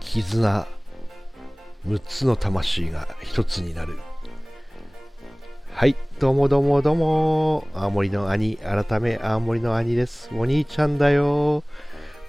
絆。6つの魂が1つになる。はいどうもどうもどうも。青森の兄。改め青森の兄です。お兄ちゃんだよ。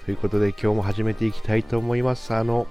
ということで今日も始めていきたいと思います。あの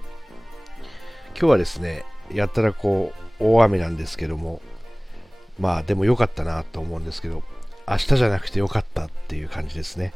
今日はですねやったらこう大雨なんですけども。まあでも良かったなと思うんですけど。明日じゃなくて良かったっていう感じですね。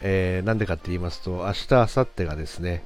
えー、なんでかって言いますと明日明後日がですね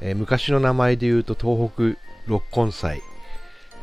えー、昔の名前で言うと東北六根祭、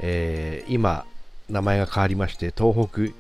えー、今名前が変わりまして東北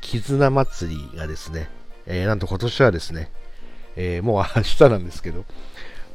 絆祭りがですね、えー、なんと今年はですね、えもう明日なんですけど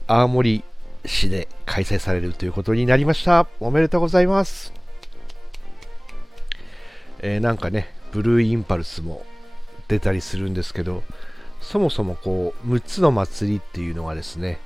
青森市で開催されるということになりました。おめでとうございます、えなんかねブルーインパルスも出たりするんですけどそもそもこう6つの祭りっていうのがですね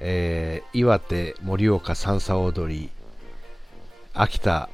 えー、岩手、盛岡、三叉踊り、秋田、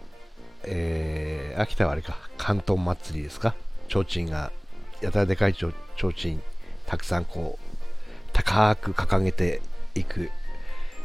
えー、秋田はあれか、関東祭りですか、提灯が、やたらでかい提灯、たくさんこう、高く掲げていく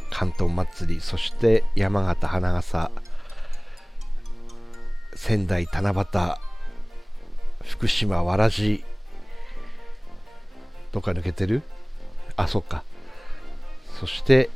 関東祭り、そして山形、花笠、仙台、七夕、福島、わらじ、どっか抜けてる？あ、そっか。そして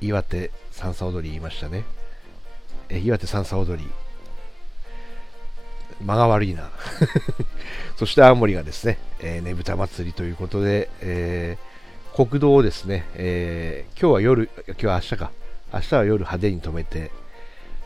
岩手三叉踊り言いましたね。え岩手三叉踊り。間が悪いな。そして青森がですね、えー、ねぶた祭りということで、えー、国道をですね、えー、今日は夜今日は明日か。明日は夜派手に止めて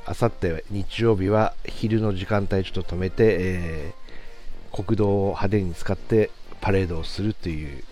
あさって日曜日は昼の時間帯ちょっと止めて、え、国道を派手に使ってパレードをするという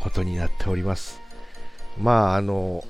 ことになっておりますまあ、あの、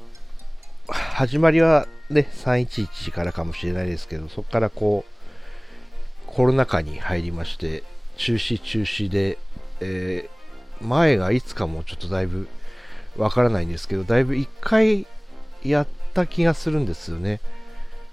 始まりはね、311からかもしれないですけど、そこからこう、コロナ禍に入りまして、中止中止で、えー、前がいつかもちょっとだいぶわからないんですけど、だいぶ1回やった気がするんですよね。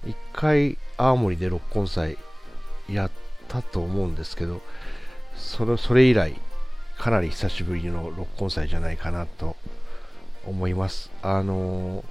1回青森で六根祭やったと思うんですけど、それそれ以来、かなり久しぶりの六根祭じゃないかなと思います。あのー、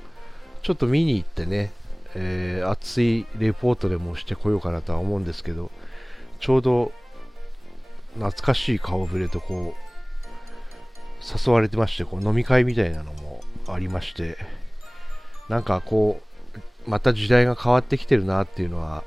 ちょっと見に行ってね、えー、熱いレポートでもしてこようかなとは思うんですけど、ちょうど懐かしい顔ぶれとこう、誘われてまして、こう飲み会みたいなのもありまして、なんかこう、また時代が変わってきてるなっていうのは、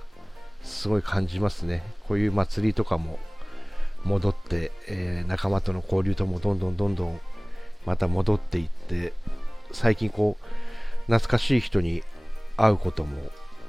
すごい感じますね。こういう祭りとかも戻って、えー、仲間との交流ともどんどんどんどんまた戻っていって最近こう懐かしい人に会うことも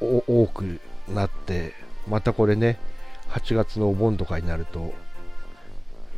多くなってまたこれね8月のお盆とかになると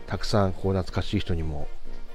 たくさんこう懐かしい人にも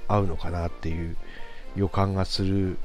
会うのかなっていう予感がする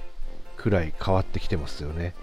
くらい変わってきてますよね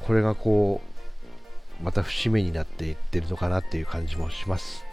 これがこうまた節目になっていってるのかなっていう感じもします。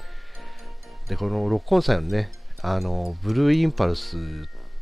でこの六根祭のねあのブルーインパルス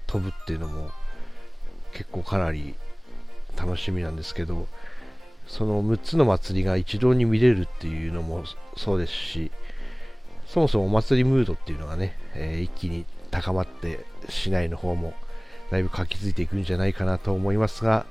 飛ぶっていうのも結構かなり楽しみなんですけどその6つの祭りが一堂に見れるっていうのもそうですしそもそもお祭りムードっていうのがね、えー、一気に高まって市内の方もだいぶ活気づいていくんじゃないかなと思いますが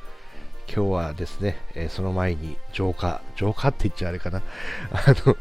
今日はですね、えー、その前に浄化浄化って言っちゃあれかな。あの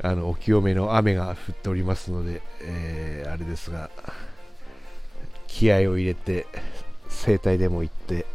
あのお清めの雨が降っておりますので、えー、あれですが気合を入れて整体でも行って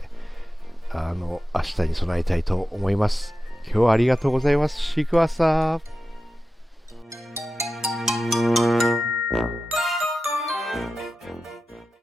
あの明日に備えたいと思います。今日はありがとうございます。シークワーサー。